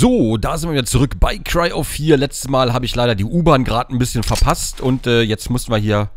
So, da sind wir wieder zurück bei Cry of 4. Letztes Mal habe ich leider die U-Bahn gerade ein bisschen verpasst und äh, jetzt mussten wir hier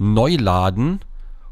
neu laden.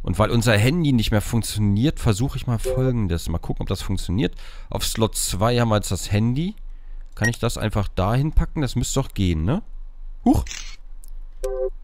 Und weil unser Handy nicht mehr funktioniert, versuche ich mal folgendes. Mal gucken, ob das funktioniert. Auf Slot 2 haben wir jetzt das Handy. Kann ich das einfach dahin packen? Das müsste doch gehen, ne? Huch.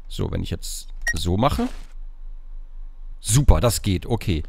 So, wenn ich jetzt so mache. Super, das geht, okay.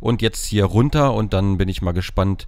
Und jetzt hier runter und dann bin ich mal gespannt,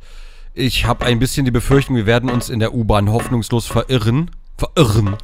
ich habe ein bisschen die Befürchtung, wir werden uns in der U-Bahn hoffnungslos verirren. Verirren.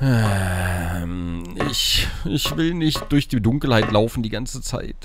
Ähm, ich, ich will nicht durch die Dunkelheit laufen die ganze Zeit.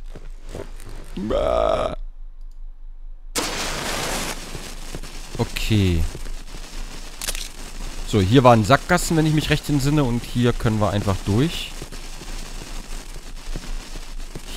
Okay. So, hier waren Sackgassen, wenn ich mich recht entsinne. Und hier können wir einfach durch.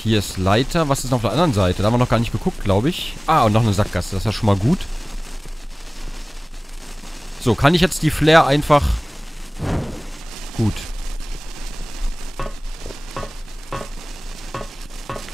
Hier ist Leiter. Was ist noch auf der anderen Seite? Da haben wir noch gar nicht geguckt, glaube ich. Ah, und noch eine Sackgasse. Das ist ja schon mal gut. So, kann ich jetzt die Flair einfach... Gut.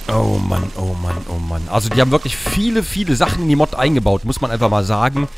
Oh Mann, oh Mann, oh Mann. Also die haben wirklich viele, viele Sachen in die Mod eingebaut, muss man einfach mal sagen.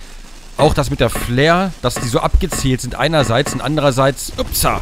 Auch das mit der Flair, dass die so abgezählt sind einerseits und andererseits... Upsa!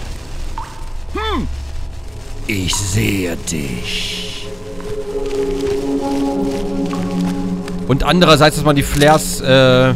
Ich sehe dich. Und andererseits, dass man die Flares äh,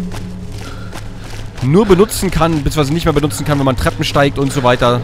nur benutzen kann, beziehungsweise nicht mehr benutzen kann, wenn man Treppen steigt und so weiter.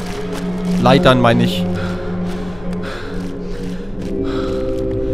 Leitern, meine ich.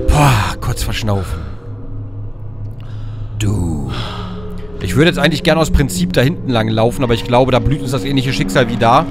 Boah, kurz verschnaufen. Du. Ich würde jetzt eigentlich gerne aus Prinzip da hinten lang laufen, aber ich glaube, da blüht uns das ähnliche Schicksal wie da.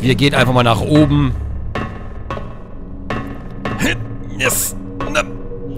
Wir gehen einfach mal nach oben. Yes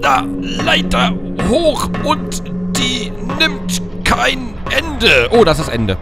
da Leiter hoch und die nimmt kein Ende. Oh, das ist das Ende.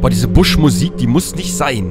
Boah, diese Buschmusik, die muss nicht sein.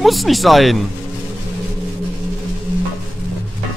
Muss nicht sein.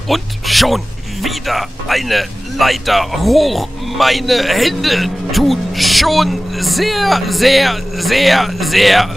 Und schon wieder eine Leiter hoch. Meine Hände tun schon sehr, sehr, sehr, sehr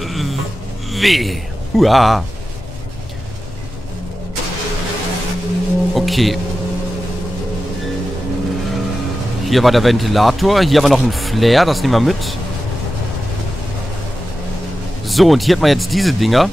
weh. Hua. Okay. Hier war der Ventilator. Hier haben wir noch ein Flair. Das nehmen wir mit. So, und hier hat man jetzt diese Dinger.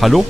Hallo?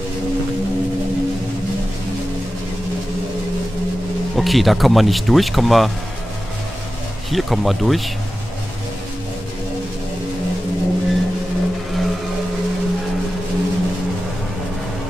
Okay, da kommen wir nicht durch. Kommen wir... Hier kommen wir durch.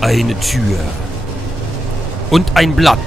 Eine Tür. Und ein Blatt.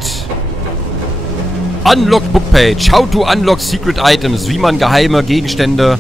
Unlocked Book Page. How to unlock secret items. Wie man geheime Gegenstände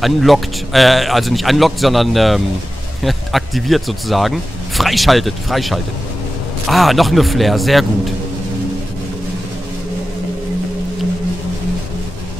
unlockt. Äh, also nicht unlockt, sondern ähm, aktiviert sozusagen. Freischaltet. Freischaltet. Ah, noch eine Flair. Sehr gut.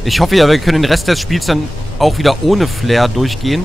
Ich hoffe ja, wir können den Rest des Spiels dann auch wieder ohne Flair durchgehen.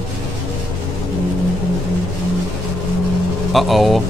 Oh oh.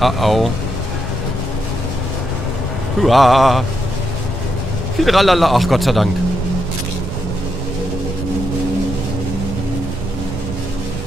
Oh oh. Hua. Fidralala. Ach Gott sei Dank.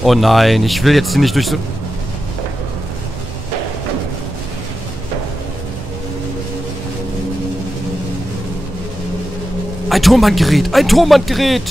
Oh nein, ich will jetzt hier nicht durch so... Tonbandgerät, ein Tonbandgerät.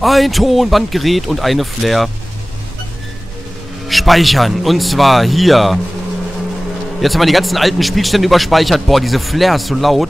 Ein Tonbandgerät und eine Flair. Speichern. Und zwar hier. Jetzt haben wir die ganzen alten Spielstände überspeichert. Boah, diese Flair ist so laut.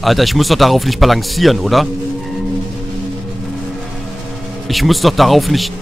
Alter, ich muss doch darauf nicht balancieren, oder? Ich muss doch darauf nicht...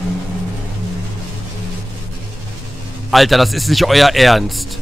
Alter, das ist nicht euer Ernst.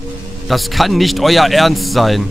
Das kann nicht euer Ernst sein.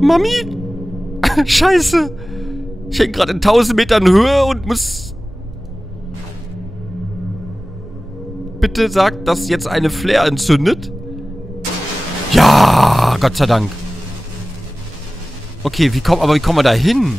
Mami? Scheiße. Ich hänge gerade in 1000 Metern Höhe und muss... Bitte sagt, dass jetzt eine Flair entzündet. Ja, Gott sei Dank. Okay, wie kommt, aber wie kommen wir da hin?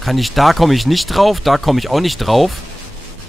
Kann ich, da komme ich nicht drauf, da komme ich auch nicht drauf.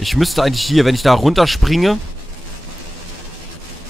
Ich müsste eigentlich hier, wenn ich da runterspringe,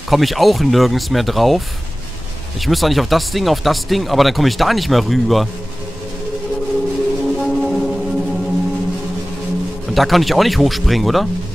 komme ich auch nirgends mehr drauf. Ich müsste eigentlich auf das Ding, auf das Ding, aber dann komme ich da nicht mehr rüber. Und da kann ich auch nicht hochspringen, oder? Oder?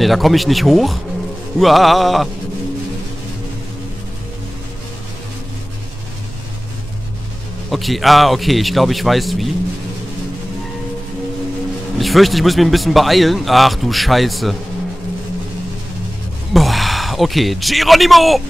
Ne, da komme ich nicht hoch. Uah. Okay, ah, okay. Ich glaube, ich weiß wie. Ich fürchte, ich muss mich ein bisschen beeilen. Ach du Scheiße. Boah, okay. Geronimo!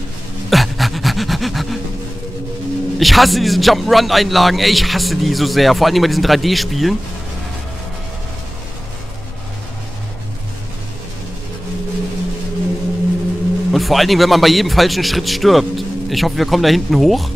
Ich hasse diese Jump'n'Run-Einlagen. Ey, ich hasse die so sehr. Vor allem bei diesen 3D-Spielen. Vor allen Dingen, wenn man bei jedem falschen Schritt stirbt. Ich hoffe, wir kommen da hinten hoch.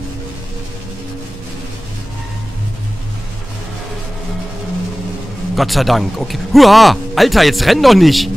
Gott sei Dank. Okay. Huah! Alter, jetzt renn doch nicht!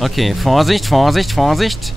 Okay, Vorsicht, Vorsicht, Vorsicht.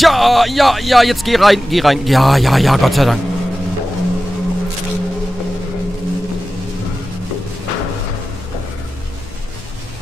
Ja, ja, ja, jetzt geh rein, geh rein. Ja, ja, ja, Gott sei Dank.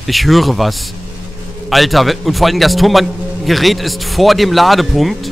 Ich höre was. Alter, und vor allem das Turmbandgerät ist vor dem Ladepunkt.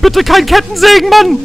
Bitte kein Kettensägen, Mann!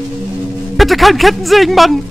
Bitte kein Kettensägen, Mann!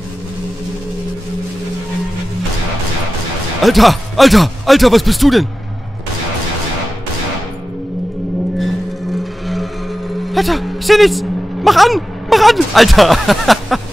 Alter, Alter, Alter, was bist du denn? Alter, ich sehe nichts! Mach an! Mach an! Alter!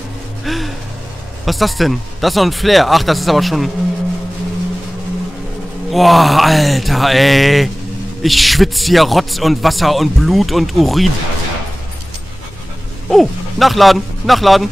was ist das denn? Das ist noch ein Flair. Ach, das ist aber schon... Boah, Alter, ey. Ich schwitze hier Rotz und Wasser und Blut und Urin. Oh, nachladen, nachladen.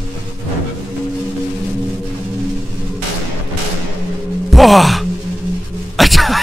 Boah. Alter.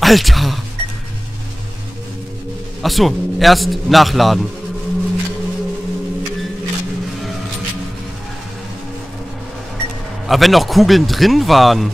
Alter. Ach so, erst nachladen. Aber wenn noch Kugeln drin waren...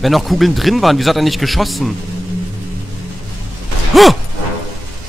Wenn noch Kugeln drin waren, wieso hat er nicht geschossen?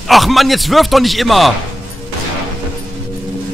Ach Mann, jetzt wirf doch nicht immer!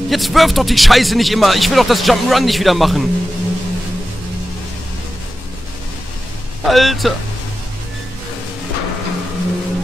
Jetzt wirf doch die Scheiße nicht immer! Ich will doch das Jump'n'Run nicht wieder machen! Alter!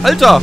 Alter!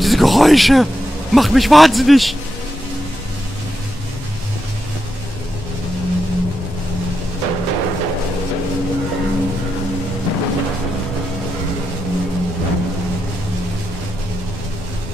Diese Geräusche machen mich wahnsinnig!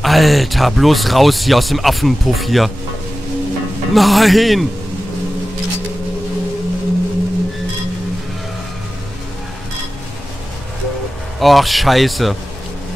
Alter, bloß raus hier aus dem Affenpuff hier. Nein! Ach, scheiße.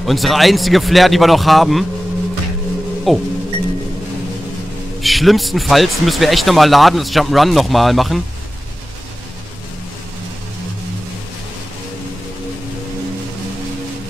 Unsere einzige Flair, die wir noch haben. Oh. Schlimmstenfalls müssen wir echt nochmal laden und das Jump'n'Run nochmal machen.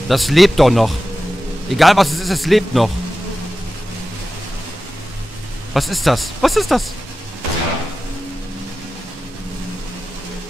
Das lebt doch noch. Egal was es ist, es lebt noch. Was ist das? Was ist das?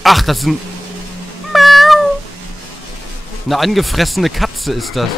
Ach, das ist ein... Eine angefressene Katze ist das.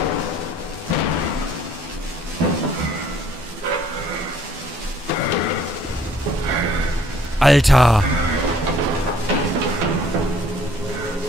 Alter.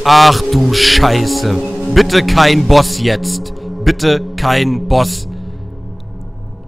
Ach du Scheiße. Bitte kein Boss jetzt. Bitte kein Boss.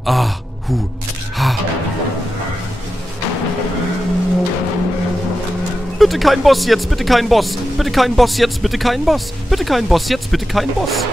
Ah, hu, ha. Bitte kein Boss jetzt, bitte kein Boss. Bitte kein Boss jetzt, bitte kein Boss. Bitte kein Boss jetzt, bitte kein Boss.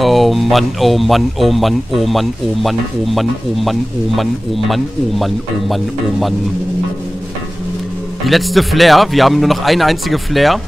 Oh Mann, oh Mann, oh Mann, oh Mann, oh Mann, oh Mann, oh Mann, oh Mann, oh Mann, oh Mann, oh Mann, oh Mann. Die letzte Flair. Wir haben nur noch eine einzige Flair.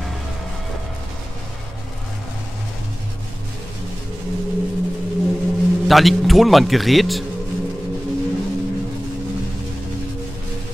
Da liegt ein Tonbandgerät.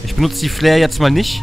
Ich benutze die Flair jetzt mal nicht.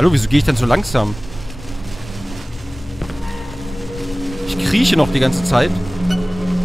Hallo, wieso gehe ich denn so langsam? Ich krieche noch die ganze Zeit.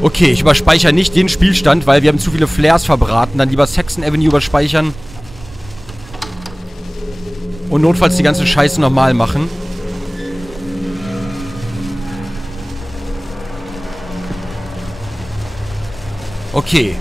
Okay, ich überspeichere nicht den Spielstand, weil wir haben zu viele Flares verbraten. Dann lieber Saxon Avenue überspeichern. Und notfalls die ganze Scheiße nochmal machen. Okay.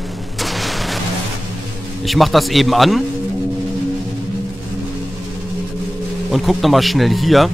Ich mach das eben an. Und guck nochmal schnell hier.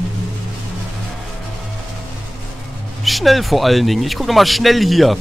Schnell vor allen Dingen. Ich guck nochmal schnell hier.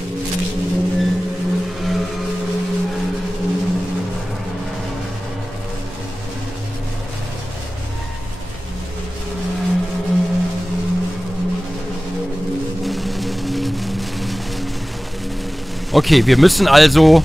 Okay, wir müssen also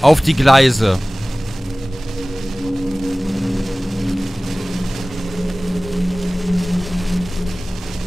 auf die Gleise.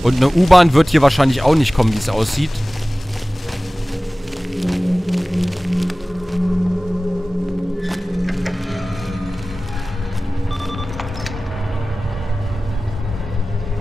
Und eine U-Bahn wird hier wahrscheinlich auch nicht kommen, wie es aussieht.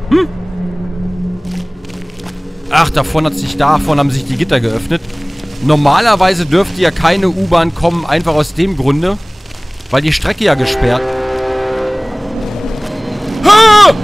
Hm? Ach, davon hat sich, davon haben sich die Gitter geöffnet. Normalerweise dürfte ja keine U-Bahn kommen, einfach aus dem Grunde, weil die Strecke ja gesperrt. Ha!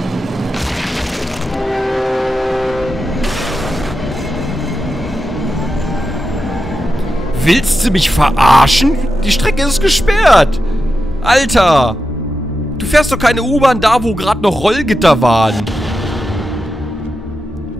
Willst du mich verarschen? Die Strecke ist gesperrt. Alter. Du fährst doch keine U-Bahn da, wo gerade noch Rollgitter waren.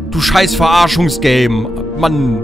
Du scheiß Verarschungsgame. Mann.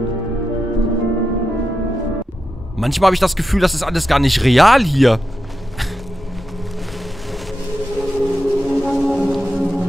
Manchmal habe ich das Gefühl, das ist alles gar nicht real hier.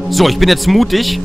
So, ich bin jetzt mutig.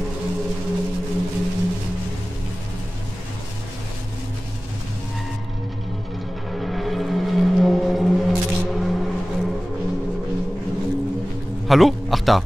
Hallo? Ach, da.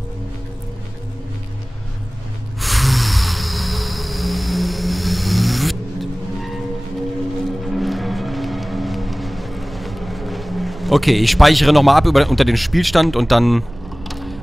Okay, ich speichere nochmal ab über, unter den Spielstand und dann...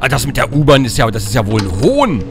Ah, das mit der U-Bahn ist ja... Das ist ja wohl ein Hohn.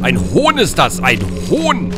Ein Hohn ist das. Ein Hohn.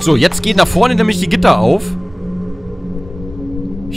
So, jetzt geht nach vorne nämlich die Gitter auf.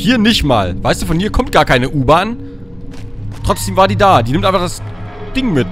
Hier nicht mal. Weißt du, von hier kommt gar keine U-Bahn. Trotzdem war die da. Die nimmt einfach das Ding mit.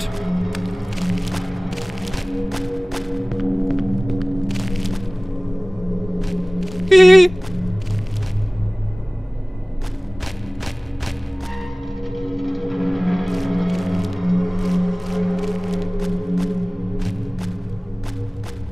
Hihi.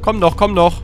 Komm doch, komm doch.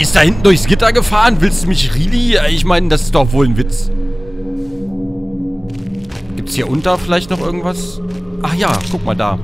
Die ist da hinten durchs Gitter gefahren? Willst du mich really? Ich meine, das ist doch wohl ein Witz. Gibt's hier unter vielleicht noch irgendwas? Ach ja, guck mal da.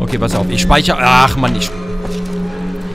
Okay, pass auf. Ich speichere... Ach, Mann, ich...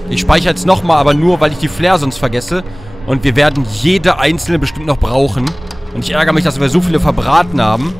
Ich speichere jetzt nochmal, aber nur, weil ich die Flair sonst vergesse. Und wir werden jede einzelne bestimmt noch brauchen. Und ich ärgere mich, dass wir so viele verbraten haben.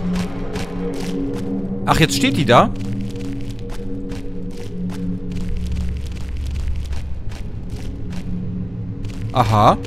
Ach, jetzt steht die da? Aha.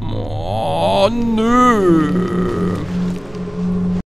Oh, nö.